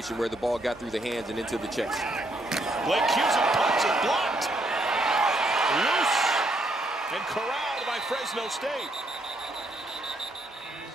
situation where the ball got through the hands and into the chest. Blake Cusick punts it blocked. Loose and corralled by Fresno State.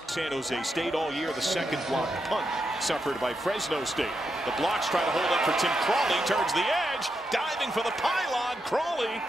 San Jose State all year, the second block punt suffered by Fresno State. The blocks try to hold up for Tim Crawley, turns the edge, diving for the pylon. Crawley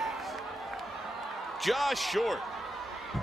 just short.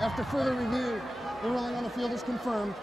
After further review, the ruling on the field is confirmed.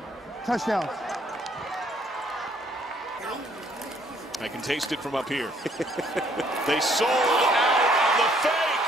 Touchdown. I can taste it from up here. they sold out on the fake.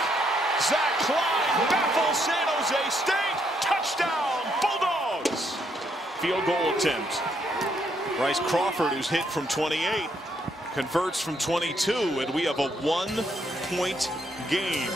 Zach Klein baffles San Jose State. Touchdown, Bulldogs. Field goal attempt. Bryce Crawford, who's hit from 28, converts from 22, and we have a one-point game.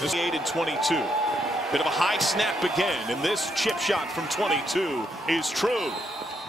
This 8 and 22. Bit of a high snap again, and this chip shot from 22 is true.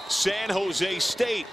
San Jose State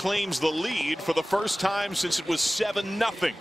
claims the lead for the first time since it was 7-0.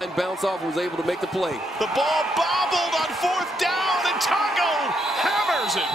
And bounce off was able to make the play. The ball bobbled on fourth down, and Tago hammers it.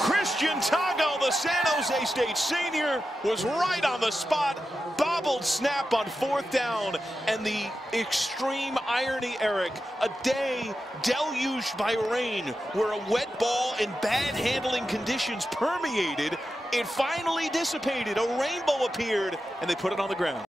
Christian Tago, San Jose State senior, was right on the spot. Bobbled snap on fourth down. And the extreme irony, Eric, a day deluged by rain where a wet ball and bad handling conditions permeated. It finally dissipated. A rainbow appeared, and they put it on the ground.